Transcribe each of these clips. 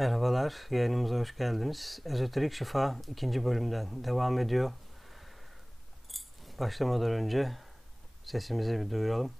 Merhabalar, yayınımıza hoş geldiniz. Ezoterik Şifa ikinci bölümden devam ediyor. Başlamadan önce sesimizi bir duyuralım.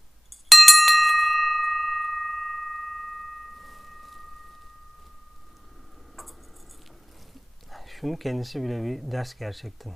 Şunun kendisi bile bir ders gerçekten.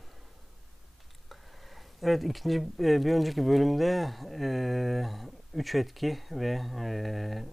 Evet, ikinci e, bir önceki bölümde e, üç etki ve e,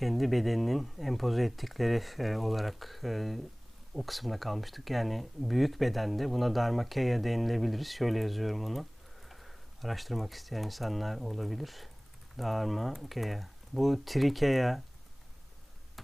kendi bedeninin empoze ettikleri e, olarak e, o kısımda kalmıştık. Yani büyük bedende buna Dharmakaya denilebiliriz. Şöyle yazıyorum onu. Araştırmak isteyen insanlar olabilir. Dharmakaya. Bu Trikeya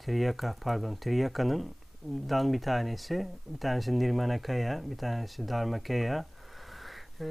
Triyaka pardon Triyaka'nın dan bir tanesi. Bir tanesi Nirmanakaya, bir tanesi Dharmakaya. Ee,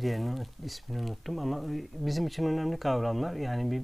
diğerinin ismini unuttum ama bizim için önemli kavramlar. Yani bir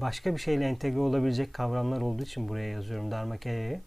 başka bir şeyle entegre olabilecek kavramlar olduğu için buraya yazıyorum Dharmakaya'yı.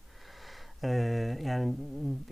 Ee, yani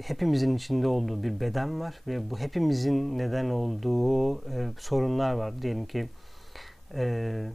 hepimizin içinde olduğu bir beden var ve bu hepimizin neden olduğu e, sorunlar var. Diyelim ki e,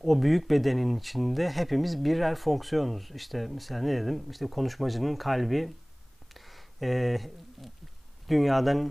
o büyük bedenin içinde hepimiz birer fonksiyonuz. İşte mesela ne dedim? İşte konuşmacının kalbi e, dünyadan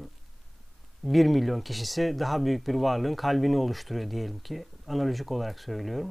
1 milyon kişisi daha büyük bir varlığın kalbini oluşturuyor diyelim ki. Analojik olarak söylüyorum.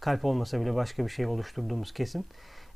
Kalp olmasa bile başka bir şey oluşturduğumuz kesin.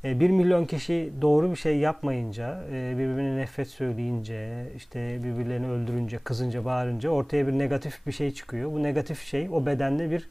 1 e, milyon kişi doğru bir şey yapmayınca, e, birbirine nefret söyleyince, işte birbirlerini öldürünce, kızınca, bağırınca ortaya bir negatif bir şey çıkıyor. Bu negatif şey o bedende bir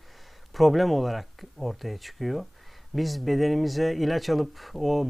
problem olarak ortaya çıkıyor. Biz bedenimize ilaç alıp o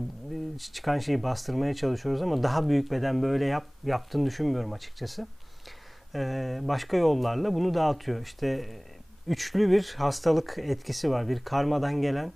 çıkan şeyi bastırmaya çalışıyoruz ama daha büyük beden böyle yap, yaptığını düşünmüyorum açıkçası. Ee, başka yollarla bunu dağıtıyor. İşte üçlü bir hastalık etkisi var. Bir karmadan gelen,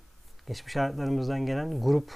geçmiş hayatlarımızdan gelen, grup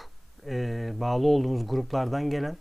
e, bağlı olduğumuz gruplardan gelen,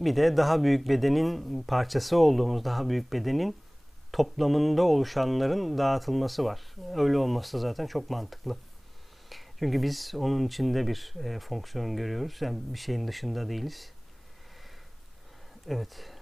bir de daha büyük bedenin parçası olduğumuz daha büyük bedenin toplamında oluşanların dağıtılması var. Öyle olması zaten çok mantıklı. Çünkü biz onun içinde bir e, fonksiyon görüyoruz. Yani bir şeyin dışında değiliz. Evet.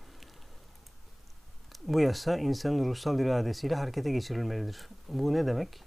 Bu yasa insanın ruhsal iradesiyle harekete geçirilmelidir. Bu ne demek?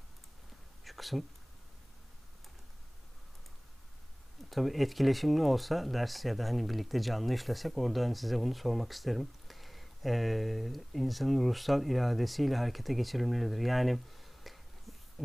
Şu kısım. Tabi etkileşimli olsa ders ya da hani birlikte canlı işlesek orada hani size bunu sormak isterim. Ee, insanın ruhsal iradesiyle harekete geçirilmelidir. Yani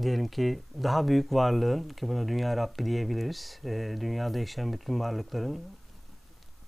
diyelim ki daha büyük varlığın ki buna dünya Rabbi diyebiliriz. E, dünyada yaşayan bütün varlıkların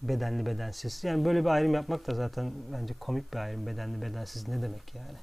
bedenli bedensiz. Yani böyle bir ayrım yapmak da zaten bence komik bir ayrım. Bedenli bedensiz ne demek yani?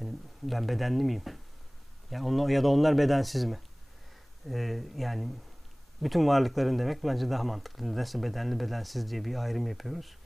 Yani ben bedenli miyim? Yani onlar, ya da onlar bedensiz mi? Ee, yani bütün varlıkların demek bence daha mantıklı. Nedense bedenli bedensiz diye bir ayrım yapıyoruz.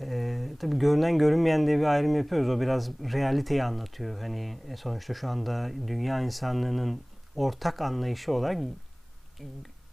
Ee, tabii görünen görünmeyen diye bir ayrım yapıyoruz. O biraz realiteyi anlatıyor. Hani e, sonuçta şu anda dünya insanlığının ortak anlayışı olarak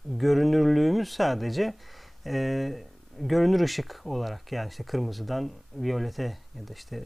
görünürlüğümüz sadece e, görünür ışık olarak yani işte kırmızıdan viyolete ya da işte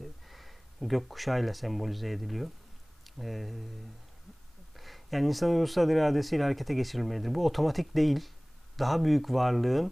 gökkuşağıyla sembolize ediliyor. E, yani insanın ruhsal iradesiyle harekete geçirilmelidir. Bu otomatik değil. Daha büyük varlığın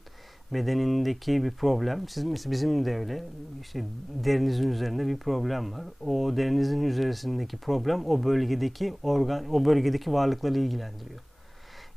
bedenindeki bir problem. Siz mesela bizim de öyle. İşte derinizin üzerinde bir problem var. O derinizin üzerindeki problem o bölgedeki organ o bölgedeki varlıkları ilgilendiriyor.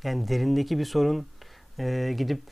Yani derindeki bir sorun e, gidip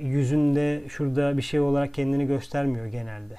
yüzünde şurada bir şey olarak kendini göstermiyor genelde.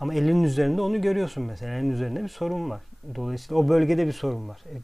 Ama elinin üzerinde onu görüyorsun mesela. Elinin üzerinde bir sorun var. Dolayısıyla o bölgede bir sorun var. E,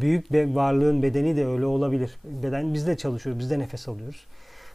büyük bir varlığın bedeni de öyle olabilir. Beden biz de çalışıyoruz, biz de nefes alıyoruz.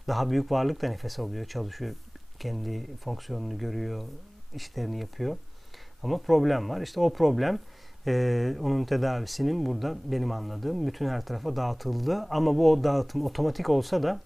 Daha büyük varlık da nefes alıyor, çalışıyor. Kendi fonksiyonunu görüyor, işlerini yapıyor. Ama problem var. İşte o problem e, onun tedavisinin burada benim anladığım bütün her tarafa dağıtıldı. Ama bu dağıtım otomatik olsa da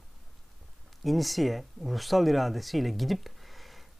inisiye, ruhsal iradesiyle gidip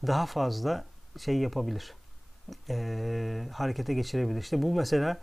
daha fazla şey yapabilir. E, harekete geçirebilir. İşte bu mesela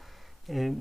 e,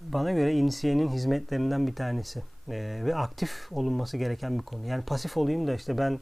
bana göre inisiyenin hizmetlerinden bir tanesi. E, ve aktif olunması gereken bir konu. Yani pasif olayım da işte ben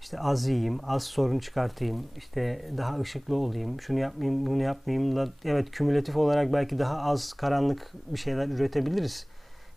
işte az yiyeyim, az sorun çıkartayım, işte daha ışıklı olayım, şunu yapmayayım, bunu yapmayayım da evet kümülatif olarak belki daha az karanlık bir şeyler üretebiliriz.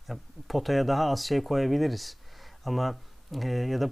Ya, potaya daha az şey koyabiliriz. Ama e, ya da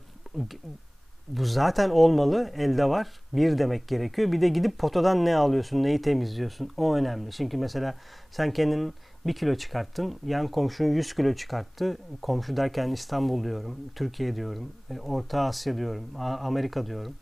bu zaten olmalı. Elde var. Bir demek gerekiyor. Bir de gidip potadan ne alıyorsun, neyi temizliyorsun. O önemli. Çünkü mesela sen kendin bir kilo çıkarttın. Yan komşun 100 kilo çıkarttı. Komşu derken İstanbul diyorum, Türkiye diyorum, e, Orta Asya diyorum, Amerika diyorum.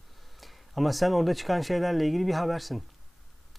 Ama sen orada çıkan şeylerle ilgili bir habersin.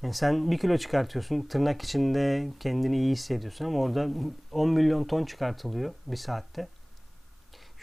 Yani sen bir kilo çıkartıyorsun. Tırnak içinde kendini iyi hissediyorsun ama orada 10 milyon ton çıkartılıyor bir saatte.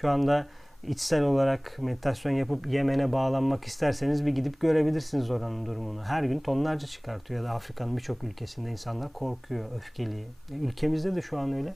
Şu anda içsel olarak meditasyon yapıp Yemen'e bağlanmak isterseniz bir gidip görebilirsiniz oranın durumunu. Her gün tonlarca çıkartıyor ya da Afrika'nın birçok ülkesinde insanlar korkuyor, öfkeli. E, ülkemizde de şu an öyle.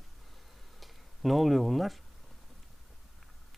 Ne oluyor bunlar?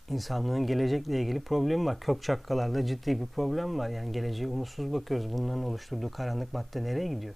İnsanlığın gelecekle ilgili problemi var. Kök çakkalarda ciddi bir problem var. Yani geleceğe umutsuz bakıyoruz. Bunların oluşturduğu karanlık madde nereye gidiyor?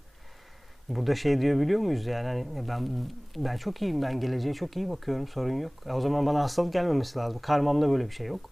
Burada şey diyor biliyor muyuz yani hani ben ben çok iyiyim ben geleceğe çok iyi bakıyorum sorun yok. E o zaman bana hastalık gelmemesi lazım. Karmamda böyle bir şey yok.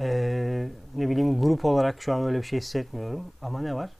Ee, ne bileyim grup olarak şu an öyle bir şey hissetmiyorum. Ama ne var?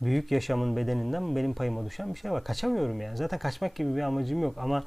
Büyük yaşamın bedeninden benim payıma düşen bir şey var. Kaçamıyorum yani. Zaten kaçmak gibi bir amacım yok ama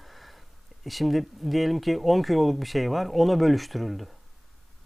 şimdi diyelim ki 10 kiloluk bir şey var. Ona bölüştürüldü.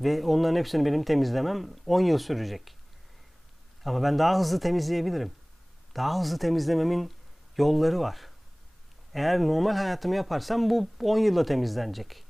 Ve onların hepsini benim temizlemem 10 yıl sürecek. Ama ben daha hızlı temizleyebilirim daha hızlı temizlememin yolları var. Eğer normal hayatımı yaparsam bu 10 yılda temizlenecek.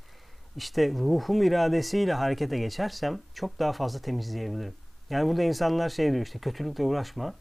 İşte ruhum iradesiyle harekete geçersem çok daha fazla temizleyebilirim. Yani burada insanlar şey diyor işte kötülükle uğraşma.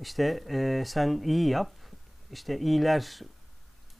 İşte e, sen iyi yap. İşte iyiler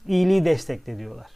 iyiliği destekle diyorlar.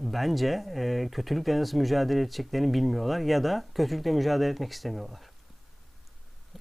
Bence e, kötülükle nasıl mücadele edeceklerini bilmiyorlar ya da kötülükle mücadele etmek istemiyorlar.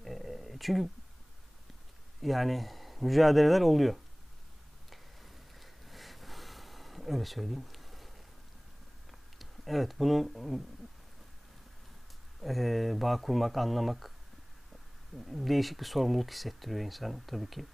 E, çünkü yani mücadeleler oluyor. Öyle söyleyeyim. Evet bunu e, bağ kurmak, anlamak değişik bir sorumluluk hissettiriyor insana tabii ki.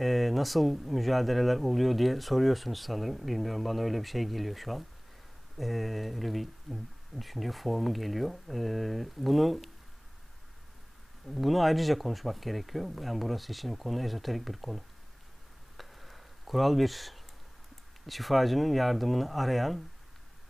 E, nasıl mücadeleler oluyor diye soruyorsunuz sanırım. Bilmiyorum bana öyle bir şey geliyor şu an. E, öyle bir düşünce formu geliyor. E, bunu bunu ayrıca konuşmak gerekiyor. Yani burası için konu ezoterik bir konu. Kural bir şifacının yardımını arayan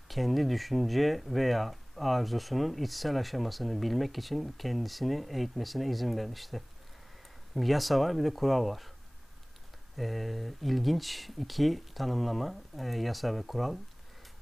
kendi düşünce veya arzusunun içsel aşamasını bilmek için kendisini eğitmesine izin verin. İşte bir yasa var bir de kural var. Ee, ilginç iki tanımlama e, yasa ve kural.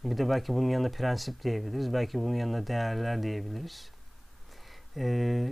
Bir de belki bunun yanına prensip diyebiliriz. Belki bunun yanına değerler diyebiliriz. Ee,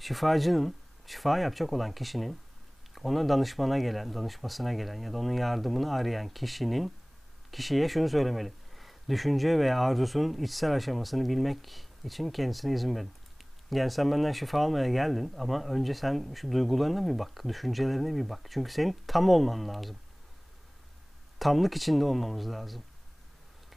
şifacının, şifa yapacak olan kişinin ona danışmana gelen, danışmasına gelen ya da onun yardımını arayan kişinin kişiye şunu söylemeli. Düşünce veya arzusunun içsel aşamasını bilmek için kendisine izin verin. Yani sen benden şifa almaya geldin ama önce sen şu duygularına bir bak, düşüncelerine bir bak. Çünkü senin tam olman lazım. Tamlık içinde olmamız lazım.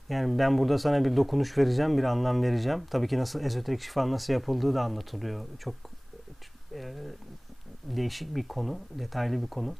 Yani ben burada sana bir dokunuş vereceğim, bir anlam vereceğim. Tabii ki nasıl ezoterik şifa nasıl yapıldığı da anlatılıyor. Çok e, değişik bir konu, detaylı bir konu.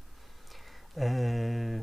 E,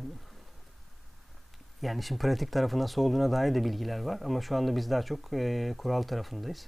yani işin pratik tarafı nasıl olduğuna dair de bilgiler var ama şu anda biz daha çok e, kural tarafındayız.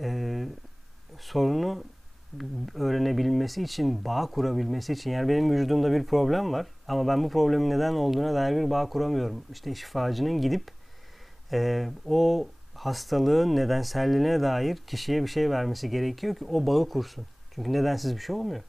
E, sorunu öğrenebilmesi için, bağ kurabilmesi için yani benim vücudumda bir problem var ama ben bu problemin neden olduğuna dair bir bağ kuramıyorum. İşte şifacının gidip e, o hastalığın nedenselliğine dair kişiye bir şey vermesi gerekiyor ki o bağı kursun. Çünkü nedensiz bir şey olmuyor.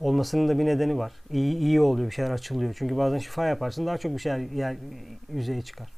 Olmasının da bir nedeni var. İyi, iyi oluyor, bir şeyler açılıyor. Çünkü bazen şifa yaparsın daha çok bir şeyler yer, yüzeye çıkar.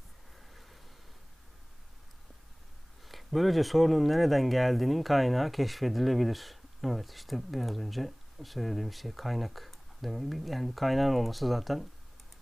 Böylece sorunun nereden geldiğinin kaynağı keşfedilebilir. Evet işte biraz önce söylediğim şey kaynak demek. Yani kaynağın olması zaten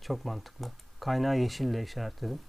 çok mantıklı. Kaynağı yeşille işaretledim.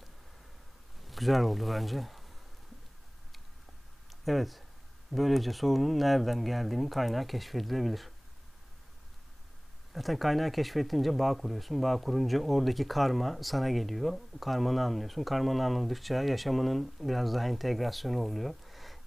Güzel oldu bence. Evet. Böylece sorunun nereden geldiğinin kaynağı keşfedilebilir. Zaten kaynağı keşfettince bağ kuruyorsun. Bağ kurunca oradaki karma sana geliyor. Karmanı anlıyorsun. Karmanı anladıkça yaşamının biraz daha entegrasyonu oluyor.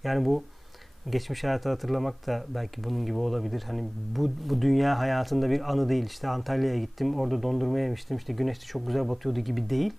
Yani bu geçmiş hayatı hatırlamak da belki bunun gibi olabilir. Hani bu, bu dünya hayatında bir anı değil. İşte Antalya'ya gittim, orada dondurma yemiştim, işte güneş de çok güzel batıyordu gibi değil.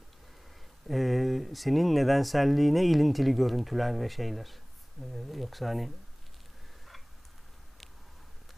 Ee, senin nedenselliğine ilintili görüntüler ve şeyler. Ee, yoksa hani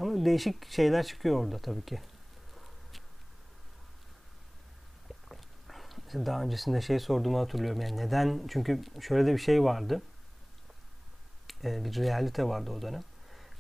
ama değişik şeyler çıkıyor orada tabii ki. Mesela daha öncesinde şey sorduğumu hatırlıyorum. Yani neden? Çünkü şöyle de bir şey vardı. e, bir realite vardı o dönem.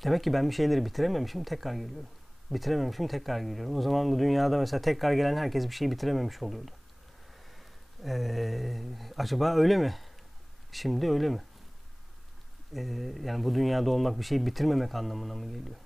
Demek ki ben bir şeyleri bitirememişim, tekrar geliyorum. Bitirememişim, tekrar geliyorum. O zaman bu dünyada mesela tekrar gelen herkes bir şeyi bitirememiş oluyordu. Ee, acaba öyle mi? Şimdi öyle mi? Ee, yani bu dünyada olmak bir şeyi bitirmemek anlamına mı geliyor?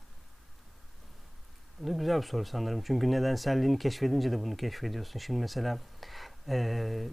Bu da güzel bir soru sanırım. Çünkü nedenselliğini keşfedince de bunu keşfediyorsun. Şimdi mesela e,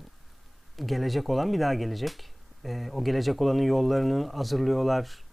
gelecek olan bir daha gelecek. E, o gelecek olanın yollarını hazırlıyorlar,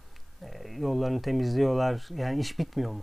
e, yollarını temizliyorlar. Yani iş bitmiyor mu?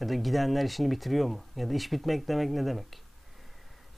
Ya da gidenler işini bitiriyor mu? Ya da iş bitmek demek ne demek?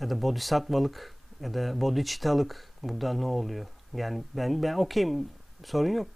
Ya da bodhisattvalık ya da bodhicittalık burada ne oluyor? Yani ben ben okeyim sorun yok.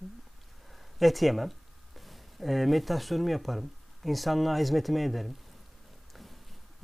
Et yemem. E, meditasyonumu yaparım. İnsanlığa hizmetimi ederim.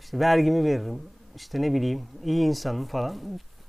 İşte vergimi veririm. İşte ne bileyim iyi insanım falan.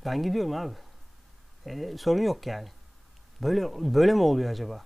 Ben gidiyorum abi. E, sorun yok yani. Böyle böyle mi oluyor acaba?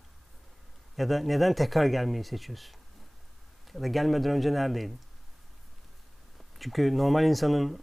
Ya da neden tekrar gelmeyi seçiyorsun? Ya da gelmeden önce neredeydin? Çünkü normal insanın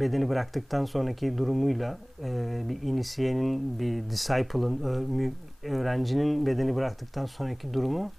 bedeni bıraktıktan sonraki durumuyla e, bir inisiyenin, bir disciple'ın, öğrencinin bedeni bıraktıktan sonraki durumu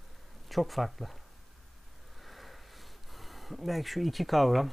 çok farklı. Belki şu iki kavram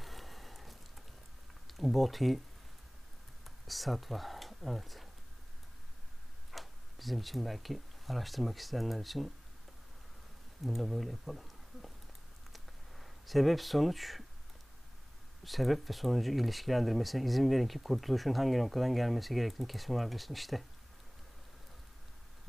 Bodhi Sattva. Evet. Bizim için belki araştırmak isteyenler için bunu da böyle yapalım. Sebep sonuç sebep ve sonucu ilişkilendirmesine izin verin ki kurtuluşun hangi noktadan gelmesi gerektiğini kesin olarak bilsin. İşte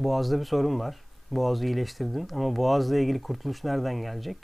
boğazda bir sorun var. Boğazı iyileştirdin ama boğazla ilgili kurtuluş nereden gelecek?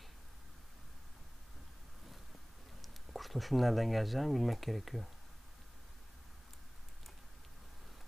Kurtuluşun nereden geleceğini bilmek gerekiyor.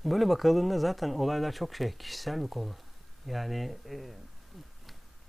Böyle bakıldığında zaten olaylar çok şey, kişisel bir konu. Yani e,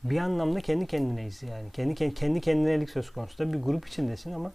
bir anlamda kendi kendineyiz yani. Kendi kendi kendinelik söz konusu. da bir grup içindesin ama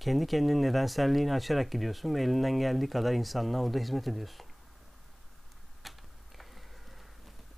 kendi kendinin nedenselliğini açarak gidiyorsun ve elinden geldiği kadar insanlığa orada hizmet ediyorsun.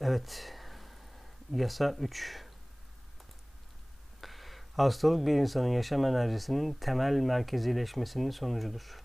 Evet. Yasa 3. Hastalık bir insanın yaşam enerjisinin temel merkezileşmesinin sonucudur.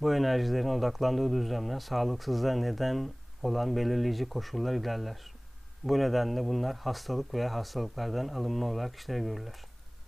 Bu enerjilerin odaklandığı düzlemden sağlıksızlığa neden olan belirleyici koşullar ilerler. Bu nedenle bunlar hastalık veya hastalıklardan alınma olarak işlev görürler.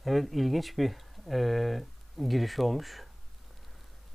Evet ilginç bir e, giriş olmuş.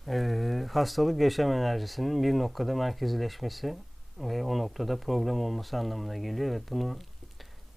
E, hastalık yaşam enerjisinin bir noktada merkezileşmesi ve o noktada problem olması anlamına geliyor. Evet bunu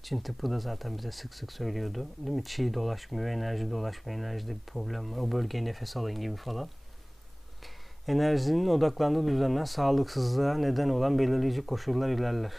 Çin tıbbı da zaten bize sık sık söylüyordu. Değil mi? Çiğ dolaşmıyor, enerji dolaşmıyor, enerjide bir problem var. O bölgeye nefes alın gibi falan. Enerjinin odaklandığı düzlemden sağlıksızlığa neden olan belirleyici koşullar ilerler.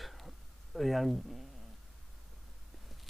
Yani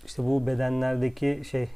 işte bu bedenlerdeki şey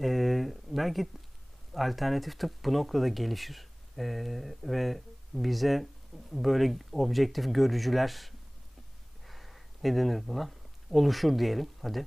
e, belki alternatif tıp bu noktada gelişir e, ve bize böyle objektif görücüler ne denir buna? Oluşur diyelim hadi.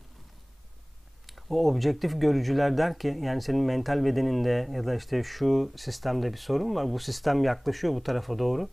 O objektif görücüler der ki yani senin mental bedeninde ya da işte şu sistemde bir sorun var. Bu sistem yaklaşıyor bu tarafa doğru.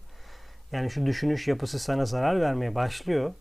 Yani şu düşünüş yapısı sana zarar vermeye başlıyor.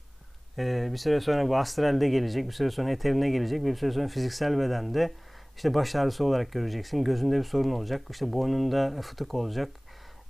Ee, bir süre sonra bu astralde gelecek, bir süre sonra eterine gelecek bir süre sonra fiziksel bedende işte baş ağrısı olarak göreceksin. Gözünde bir sorun olacak. işte boynunda fıtık olacak.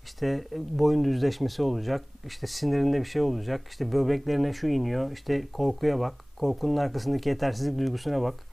İşte boyun düzleşmesi olacak. işte sinirinde bir şey olacak. işte böbreklerine şu iniyor. işte korkuya bak. Korkunun arkasındaki yetersizlik duygusuna bak.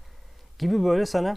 Gibi böyle sana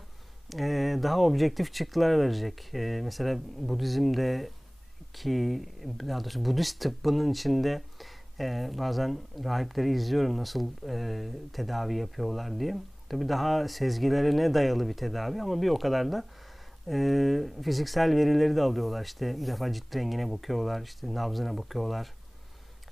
e, daha objektif çıktılar verecek. E, mesela Budizm'de ki daha doğrusu Budist tıbbının içinde e, bazen rahipleri izliyorum nasıl e, tedavi yapıyorlar diye. Tabi daha sezgilerine dayalı bir tedavi ama bir o kadar da e, fiziksel verileri de alıyorlar. İşte bir defa cilt rengine bakıyorlar, işte nabzına bakıyorlar,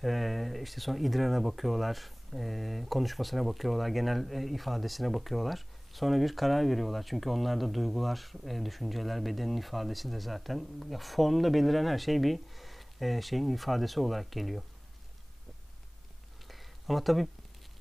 e, işte sonra idrarına bakıyorlar, e, konuşmasına bakıyorlar, genel e, ifadesine bakıyorlar. Sonra bir karar veriyorlar. Çünkü onlarda duygular, e, düşünceler, bedenin ifadesi de zaten ya formda beliren her şey bir e, şeyin ifadesi olarak geliyor. Ama tabii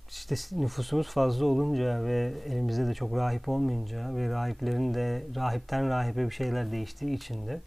işte nüfusumuz fazla olunca ve elimizde de çok rahip olmayınca ve rahiplerin de rahipten rahibe bir şeyler değiştiği için de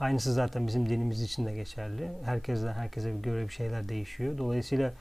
aynısı zaten bizim dinimiz için de geçerli. Herkesten herkese göre bir şeyler değişiyor. Dolayısıyla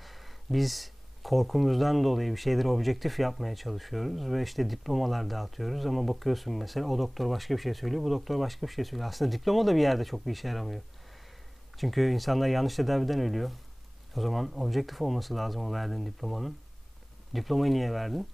biz korkumuzdan dolayı bir şeyleri objektif yapmaya çalışıyoruz ve işte diplomalar dağıtıyoruz ama bakıyorsun mesela o doktor başka bir şey söylüyor, bu doktor başka bir şey söylüyor. Aslında diploma da bir yerde çok bir işe yaramıyor. Çünkü insanlar yanlış tedaviden ölüyor O zaman objektif olması lazım o verdiğin diplomanın. Diplomayı niye verdin?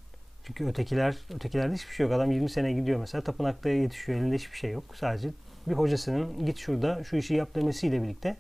Çünkü ötekiler, ötekilerde hiçbir şey yok. Adam 20 sene gidiyor mesela tapınakta yetişiyor. Elinde hiçbir şey yok. Sadece bir hocasının git şurada şu işi yap demesiyle birlikte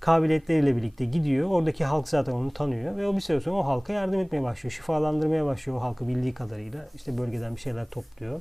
kabiliyetleriyle birlikte gidiyor. Oradaki halk zaten onu tanıyor ve o bir süre sonra o halka yardım etmeye başlıyor. Şifalandırmaya başlıyor o halkı bildiği kadarıyla. İşte bölgeden bir şeyler topluyor.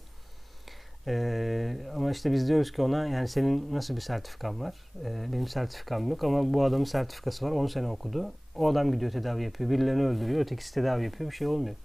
Ee, ama işte biz diyoruz ki ona yani senin nasıl bir sertifikan var? Ee, benim sertifikam yok ama bu adamın sertifikası var. 10 sene okudu. O adam gidiyor tedavi yapıyor. Birilerini öldürüyor. Ötekisi tedavi yapıyor. Bir şey olmuyor.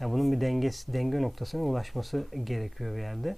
Yani bunun bir dengesi, denge noktasına ulaşması gerekiyor bir yerde.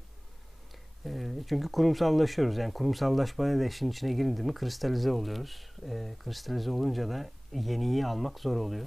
E, çünkü kurumsallaşıyoruz. Yani kurumsallaşmaya da işin içine girildi mi kristalize oluyoruz. E, kristalize olunca da yeniyi almak zor oluyor.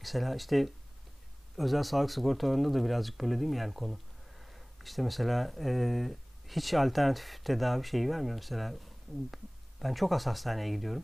Mesela işte özel sağlık sigortalarında da birazcık böyle değil mi yani konu? İşte mesela e, hiç alternatif tedavi şeyi vermiyor. Mesela ben çok az hastaneye gidiyorum.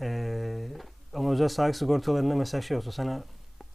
E, ama özel sağlık sigortalarında mesela şey olsa sana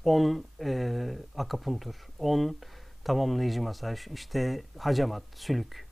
10 e, akapuntur, 10 tamamlayıcı masaj, işte hacamat, sülük.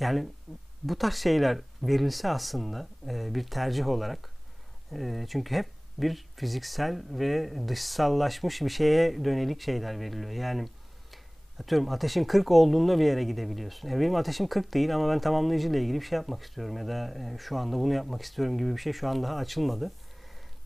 Yani bu tarz şeyler verilse aslında e, bir tercih olarak e, çünkü hep bir fiziksel ve dışsallaşmış bir şeye dönelik şeyler veriliyor. Yani atıyorum ateşin 40 olduğunda bir yere gidebiliyorsun. E benim ateşim 40 değil ama ben tamamlayıcı ile ilgili bir şey yapmak istiyorum ya da e, şu anda bunu yapmak istiyorum gibi bir şey şu an daha açılmadı.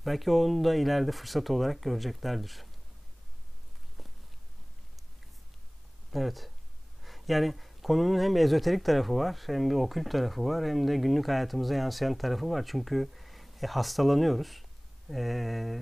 Belki onu da ileride fırsat olarak göreceklerdir. Evet. Yani konunun hem ezoterik tarafı var, hem bir okült tarafı var, hem de günlük hayatımıza yansıyan tarafı var. Çünkü e, hastalanıyoruz. E,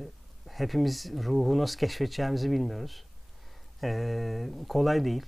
hepimiz ruhu nasıl keşfedeceğimizi bilmiyoruz. E, kolay değil.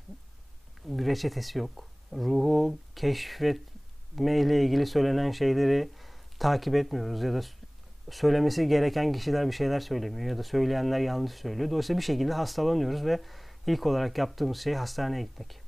Bir reçetesi yok. Ruhu keşfetme ile ilgili söylenen şeyleri takip etmiyoruz ya da söylemesi gereken kişiler bir şeyler söylemiyor ya da söyleyenler yanlış söylüyor. Dolayısıyla bir şekilde hastalanıyoruz ve ilk olarak yaptığımız şey hastaneye gitmek.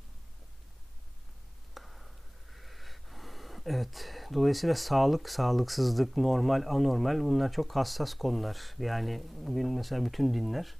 Evet. Dolayısıyla sağlık, sağlıksızlık, normal, anormal bunlar çok hassas konular. Yani bugün mesela bütün dinler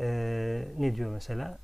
ee, ne diyor mesela?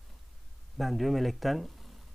Ben diyor melekten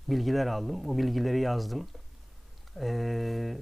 bilgiler aldım. O bilgileri yazdım. Ee,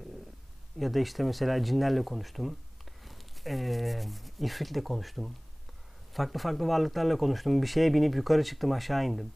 ya da işte mesela cinlerle konuştum. Ee, ifritle konuştum. Farklı farklı varlıklarla konuştum. Bir şeye binip yukarı çıktım aşağı indim.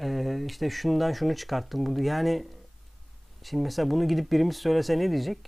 Ee, işte şundan şunu çıkarttım. Yani şimdi mesela bunu gidip birimiz söylese ne diyecek?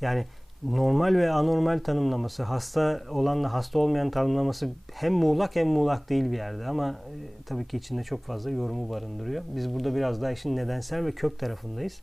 Yani normal ve anormal tanımlaması, hasta olanla hasta olmayan tanımlaması hem muğlak hem muğlak değil bir yerde ama e, tabii ki içinde çok fazla yorumu barındırıyor. Biz burada biraz daha işin nedensel ve kök tarafındayız.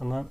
Ama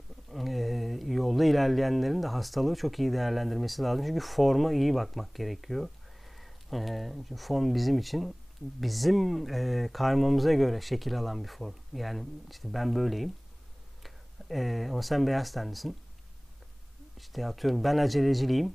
e, yolda ilerleyenlerin de hastalığı çok iyi değerlendirmesi lazım. Çünkü forma iyi bakmak gerekiyor. E, form bizim için bizim e, karmamıza göre şekil alan bir form. Yani işte ben böyleyim. E, ama sen beyaz tenlisin. İşte atıyorum ben aceleciliyim.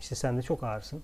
İşte sen de çok ağırsın.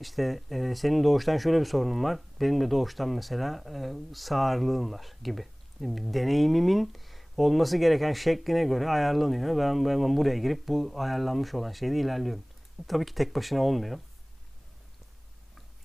İşte e, senin doğuştan şöyle bir sorunun var. Benim de doğuştan mesela e, sağırlığım var gibi. Deneyimimin olması gereken şekline göre ayarlanıyor. Ben, ben buraya girip bu ayarlanmış olan şeyde ilerliyorum. Tabii ki tek başına olmuyor.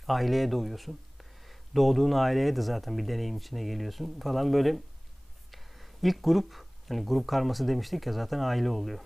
Aileye doğuyorsun. Doğduğun aileye de zaten bir deneyim içine geliyorsun falan böyle ilk grup hani grup karması demiştik ya zaten aile oluyor.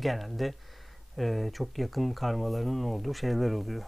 Genelde e, çok yakın karmalarının olduğu şeyler oluyor.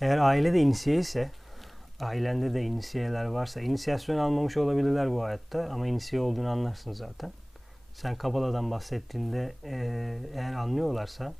Eğer aile de inisiye ise ailende de inisiyeler varsa inisiyasyon almamış olabilirler bu hayatta ama inisiye olduğunu anlarsın zaten. Sen Kabala'dan bahsettiğinde e, eğer anlıyorlarsa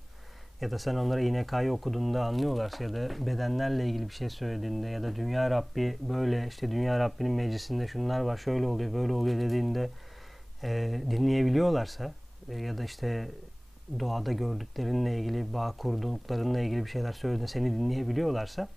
ya da sen onlara İNK'yı okuduğunda anlıyorlarsa ya da bedenlerle ilgili bir şey söylediğinde ya da Dünya Rabbi böyle işte Dünya Rabbi'nin meclisinde şunlar var şöyle oluyor böyle oluyor dediğinde e, dinleyebiliyorlarsa e, ya da işte doğada gördüklerinle ilgili bağ kurduklarınla ilgili bir şeyler söylediğinde seni dinleyebiliyorlarsa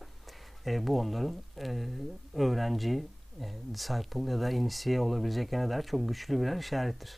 e, bu onların e, öğrenci, e, disciple ya da inisiye olabileceklerine dair çok güçlü birer işarettir.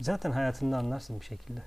Zaten hayatında anlarsın bir şekilde.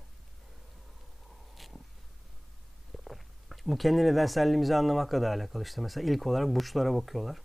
Bu kendi nedenselliğimizi anlamakla da alakalı. İşte mesela ilk olarak burçlara bakıyorlar.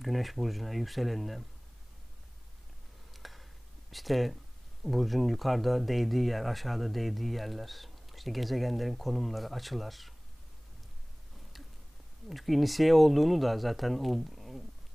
Güneş burcuna, yükselenine. İşte burcun yukarıda değdiği yer, aşağıda değdiği yerler. İşte gezegenlerin konumları, açılar. Çünkü inisiye olduğunu da zaten o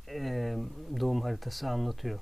e, doğum haritası anlatıyor.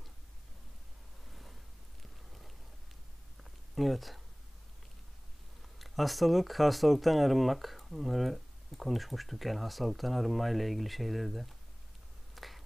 Evet. Hastalık, hastalıktan arınmak. Bunları konuşmuştuk yani hastalıktan arınmayla ilgili şeyleri de.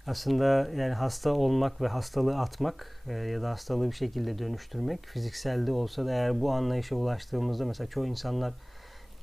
Aslında yani hasta olmak ve hastalığı atmak e, ya da hastalığı bir şekilde dönüştürmek fizikselde olsa da eğer bu anlayışa ulaştığımızda mesela çoğu insanlar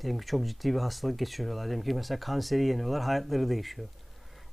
diyelim ki çok ciddi bir hastalık geçiriyorlar. Diyelim ki mesela kanseri yeniyorlar, hayatları değişiyor.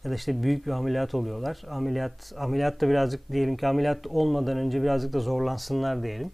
Ya da işte büyük bir ameliyat oluyorlar. Ameliyat ameliyat da birazcık diyelim ki ameliyat olmadan önce birazcık da zorlansınlar diyelim.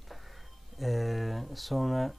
Ee, sonra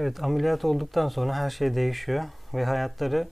evet ameliyat olduktan sonra her şey değişiyor ve hayatları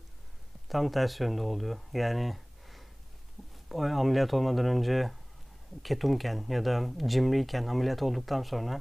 tam ters yönde oluyor. Yani ameliyat olmadan önce ketumken ya da cimriyken ameliyat olduktan sonra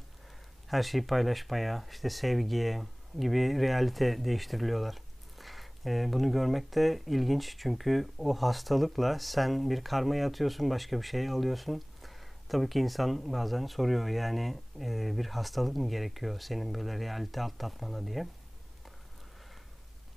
her şeyi paylaşmaya, işte sevgiye gibi realite değiştiriliyorlar. Ee, bunu görmek de ilginç çünkü o hastalıkla sen bir karmayı atıyorsun, başka bir şey alıyorsun. Tabii ki insan bazen soruyor yani e, bir hastalık mı gerekiyor senin böyle realite atlatmana diye.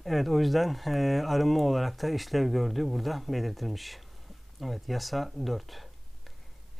Evet o yüzden e, arınma olarak da işlev gördüğü burada belirtilmiş. Evet yasa 4.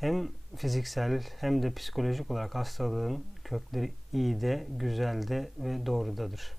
Hem fiziksel hem de psikolojik olarak hastalığın kökleri iyi de, güzel de ve doğrudadır.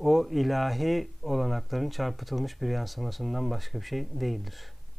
O ilahi olanakların çarpıtılmış bir yansımasından başka bir şey değildir.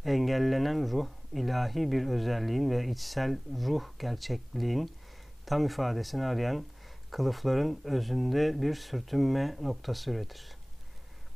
Engellenen ruh, ilahi bir özelliğin ve içsel ruh gerçekliğin tam ifadesini arayan kılıfların özünde bir sürtünme noktası üretir.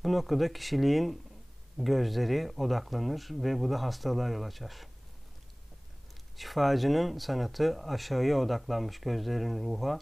Bu noktada kişiliğin gözleri odaklanır ve bu da hastalığa yol açar. Şifacının sanatı aşağıya odaklanmış gözlerin ruha,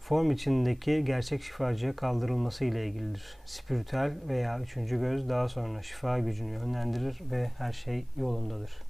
form içindeki gerçek şifacıya kaldırılması ile ilgilidir. Spiritüel veya üçüncü göz daha sonra şifa gücünü yönlendirir ve her şey yolundadır.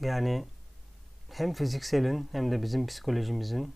Yani hem fizikselin hem de bizim psikolojimizin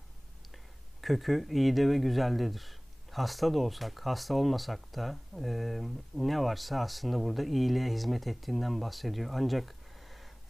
kökü iyide ve güzeldedir. Hasta da olsak, hasta olmasak da e, ne varsa aslında burada iyiliğe hizmet ettiğinden bahsediyor. Ancak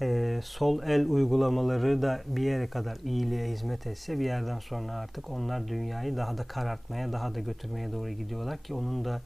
e, sol el uygulamaları da bir yere kadar iyiliğe hizmet etse bir yerden sonra artık onlar dünyayı daha da karartmaya, daha da götürmeye doğru gidiyorlar ki onun da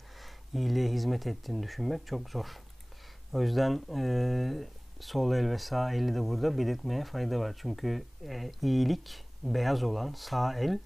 iyiliğe hizmet ettiğini düşünmek çok zor. O yüzden e, sol el ve sağ eli de burada belirtmeye fayda var. Çünkü e, iyilik beyaz olan sağ el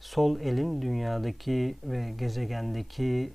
sol elin dünyadaki ve gezegendeki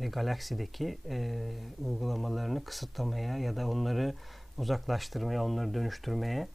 ve galaksideki e, uygulamalarını kısıtlamaya ya da onları uzaklaştırmaya, onları dönüştürmeye,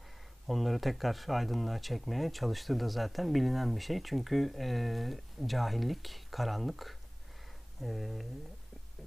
onları tekrar aydınlığa çekmeye çalıştığı da zaten bilinen bir şey. Çünkü e, cahillik, karanlık e,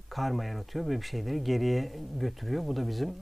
karma yaratıyor ve bir şeyleri geriye götürüyor. Bu da bizim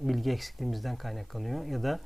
bilgi eksikliğimizden kaynaklanıyor ya da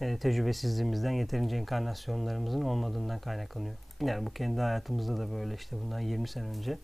e, tecrübesizliğimizden yeterince enkarnasyonlarımızın olmadığından kaynaklanıyor. Yani bu kendi hayatımızda da böyle işte bundan 20 sene önce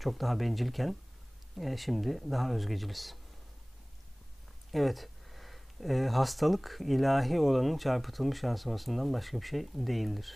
çok daha bencilken e, şimdi daha özgeciliz. Evet. E, hastalık ilahi olanın çarpıtılmış yansımasından başka bir şey değildir.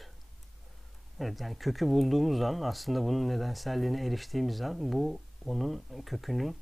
Evet yani kökü bulduğumuz an aslında bunun nedenselliğine eriştiğimiz an bu onun kökünün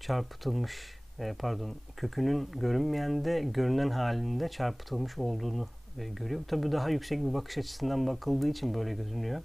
çarpıtılmış e, pardon kökünün görünmeyen de görünen halinde çarpıtılmış olduğunu e, görüyor. Tabi daha yüksek bir bakış açısından bakıldığı için böyle görünüyor.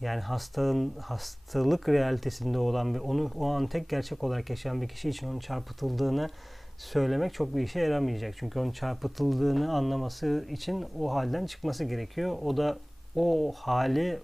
Yani hastanın hastalık realitesinde olan ve onu o an tek gerçek olarak yaşayan bir kişi için onun çarpıtıldığını söylemek çok bir işe yaramayacak. Çünkü onun çarpıtıldığını anlaması için o halden çıkması gerekiyor. O da o hali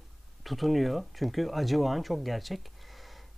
tutunuyor. Çünkü acı o an çok gerçek.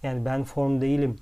Yani ben form değilim,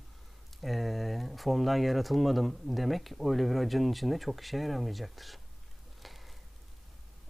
e, formdan yaratılmadım demek öyle bir acının içinde çok işe yaramayacaktır.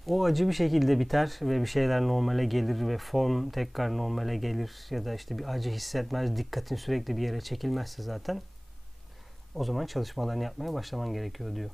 O acı bir şekilde biter ve bir şeyler normale gelir ve form tekrar normale gelir ya da işte bir acı hissetmez, dikkatin sürekli bir yere çekilmezse zaten o zaman çalışmalarını yapmaya başlaman gerekiyor diyor.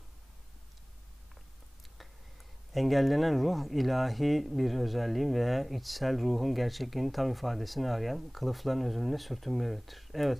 Engellenen ruh ilahi bir özelliğin veya içsel ruhun gerçekliğinin tam ifadesini arayan kılıfların özününe sürtünme üretir. Evet.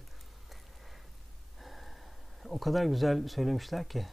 O kadar güzel söylemişler ki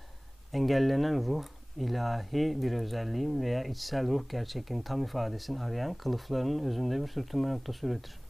engellenen ruh ilahi bir özelliğin veya içsel ruh gerçekliğinin tam ifadesini arayan kılıflarının özünde bir sürtünme noktası üretir.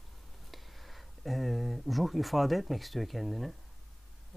Ee, ruh ifade etmek istiyor kendini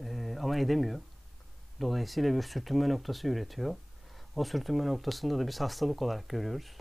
ee, ama edemiyor. Dolayısıyla bir sürtünme noktası üretiyor. O sürtünme noktasında da biz hastalık olarak görüyoruz.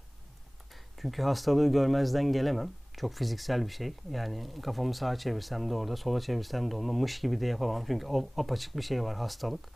Çünkü hastalığı görmezden gelemem. Çok fiziksel bir şey. Yani kafamı sağa çevirsem de orada, sola çevirsem de olma. Mış gibi de yapamam. Çünkü o apaçık bir şey var hastalık.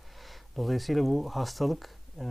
Dolayısıyla bu hastalık e,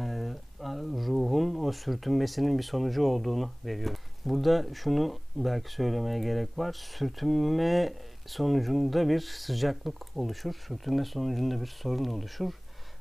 ruhun o sürtünmesinin bir sonucu olduğunu veriyor. Burada şunu belki söylemeye gerek var. Sürtünme sonucunda bir sıcaklık oluşur. Sürtünme sonucunda bir sorun oluşur.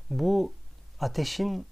Bu ateşin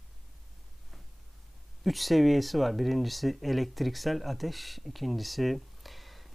üç seviyesi var. Birincisi elektriksel ateş, ikincisi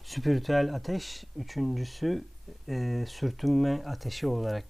spiritüel ateş, üçüncüsü e, sürtünme ateşi olarak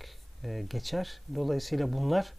e, geçer. Dolayısıyla bunlar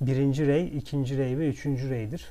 birinci rey, ikinci rey ve üçüncü reydir.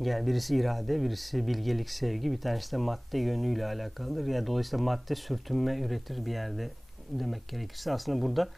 Yani birisi irade, birisi bilgelik, sevgi, bir tanesi de madde yönüyle alakalıdır. Yani dolayısıyla madde sürtünme üretir bir yerde demek gerekirse. Aslında burada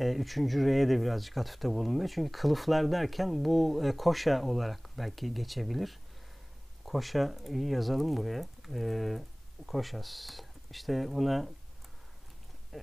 e, üçüncü R'ye de birazcık atıfta bulunmuyor. Çünkü kılıflar derken bu e, koşa olarak belki geçebilir. Koşa'yı yazalım buraya. E, koşas. İşte ona e,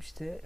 işte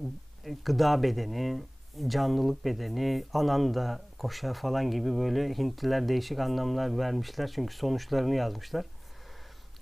gıda bedeni, canlılık bedeni, ananda koşa falan gibi böyle Hintliler değişik anlamlar vermişler. Çünkü sonuçlarını yazmışlar.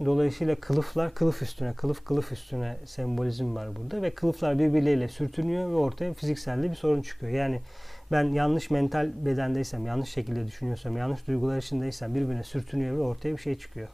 Dolayısıyla kılıflar kılıf üstüne, kılıf kılıf üstüne sembolizm var burada ve kılıflar birbirleriyle sürtünüyor ve ortaya fizikselde bir sorun çıkıyor. Yani ben yanlış mental bedendeysem, yanlış şekilde düşünüyorsam, yanlış duygular içindeysem birbirine sürtünüyor ve ortaya bir şey çıkıyor.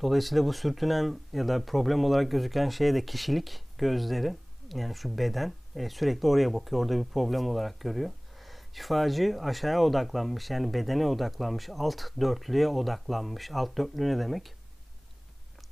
Dolayısıyla bu sürtünen ya da problem olarak gözüken şey de kişilik gözleri yani şu beden e, sürekli oraya bakıyor. Orada bir problem olarak görüyor. Şifacı aşağıya odaklanmış yani bedene odaklanmış. Alt dörtlüye odaklanmış. Alt dörtlü ne demek?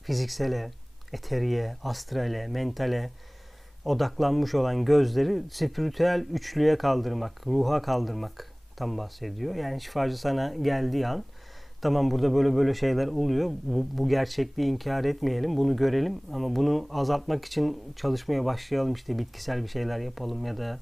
Fiziksele, eteriye, astrale, mentale odaklanmış olan gözleri spiritüel üçlüye kaldırmak, ruha kaldırmak tam bahsediyor. Yani şifacı sana geldiği an tamam burada böyle böyle şeyler oluyor. Bu, bu gerçekliği inkar etmeyelim. Bunu görelim ama bunu azaltmak için çalışmaya başlayalım. İşte bitkisel bir şeyler yapalım ya da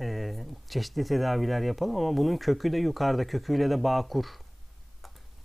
e, çeşitli tedaviler yapalım ama bunun kökü de yukarıda. Köküyle de bağ kur.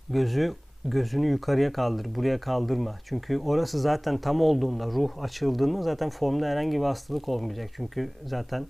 Gözü gözünü yukarıya kaldır, buraya kaldırma. Çünkü orası zaten tam olduğunda, ruh açıldığında zaten formda herhangi bir hastalık olmayacak. Çünkü zaten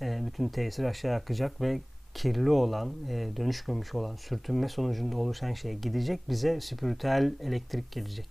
e, bütün tesir aşağı akacak ve kirli olan, e, dönüşmemiş olan, sürtünme sonucunda oluşan şey gidecek. Bize spiritüel elektrik gelecek.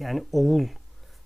Yani oğul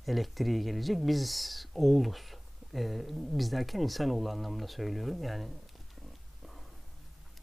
elektriği gelecek. Biz oğuluz. E, biz derken insanoğlu anlamında söylüyorum. Yani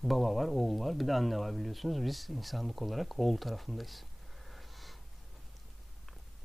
baba var, oğul var, bir de anne var biliyorsunuz. Biz insanlık olarak oğul tarafındayız.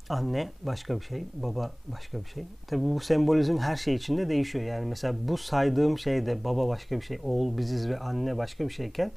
Anne başka bir şey, baba başka bir şey. Tabi bu sembolizm her şey içinde değişiyor. Yani mesela bu saydığım şeyde baba başka bir şey, oğul biziz ve anne başka bir şeyken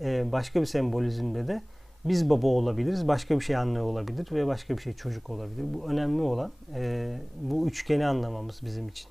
e, başka bir sembolizmde de biz baba olabiliriz, başka bir şey anne olabilir ve başka bir şey çocuk olabilir. Bu önemli olan e, bu üçgeni anlamamız bizim için.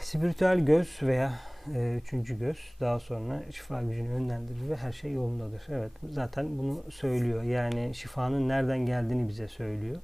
Spiritüel göz veya e, üçüncü göz daha sonra şifa gücünü yönlendirir ve her şey yolundadır. Evet zaten bunu söylüyor. Yani şifanın nereden geldiğini bize söylüyor.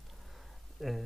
E,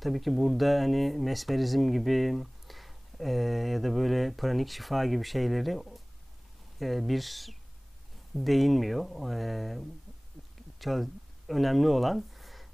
tabii ki burada hani mesmerizm gibi e, ya da böyle pranik şifa gibi şeyleri e, bir değinmiyor. E, önemli olan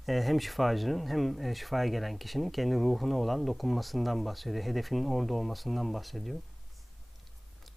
e, hem şifacının hem e, şifaya gelen kişinin kendi ruhuna olan dokunmasından bahsediyor. Hedefinin orada olmasından bahsediyor.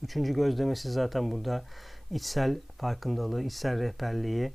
Üçüncü gözlemesi zaten burada içsel farkındalığı, içsel rehberliği,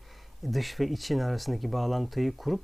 dış ve için arasındaki bağlantıyı kurup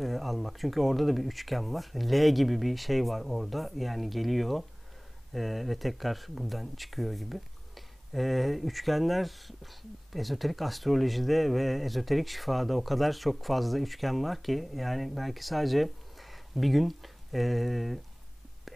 e, almak. Çünkü orada da bir üçgen var. L gibi bir şey var orada. Yani geliyor e, ve tekrar buradan çıkıyor gibi. E, üçgenler ezoterik astrolojide ve ezoterik şifada o kadar çok fazla üçgen var ki yani belki sadece bir gün e,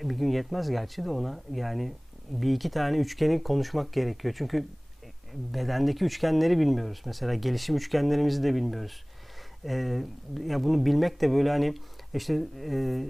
bir gün yetmez gerçi de ona yani bir iki tane üçgeni konuşmak gerekiyor. Çünkü bedendeki üçgenleri bilmiyoruz. Mesela gelişim üçgenlerimizi de bilmiyoruz. Ee, ya bunu bilmek de böyle hani işte e,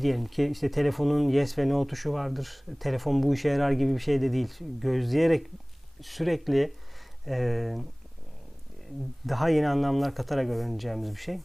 diyelim ki işte telefonun yes ve no tuşu vardır. Telefon bu işe yarar gibi bir şey de değil. Gözleyerek sürekli e, daha yeni anlamlar katarak öğreneceğimiz bir şey.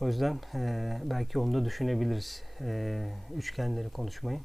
O yüzden e, belki onu da düşünebiliriz. E, üçgenleri konuşmayı.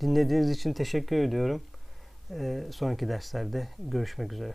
Dinlediğiniz için teşekkür ediyorum. E, sonraki derslerde görüşmek üzere.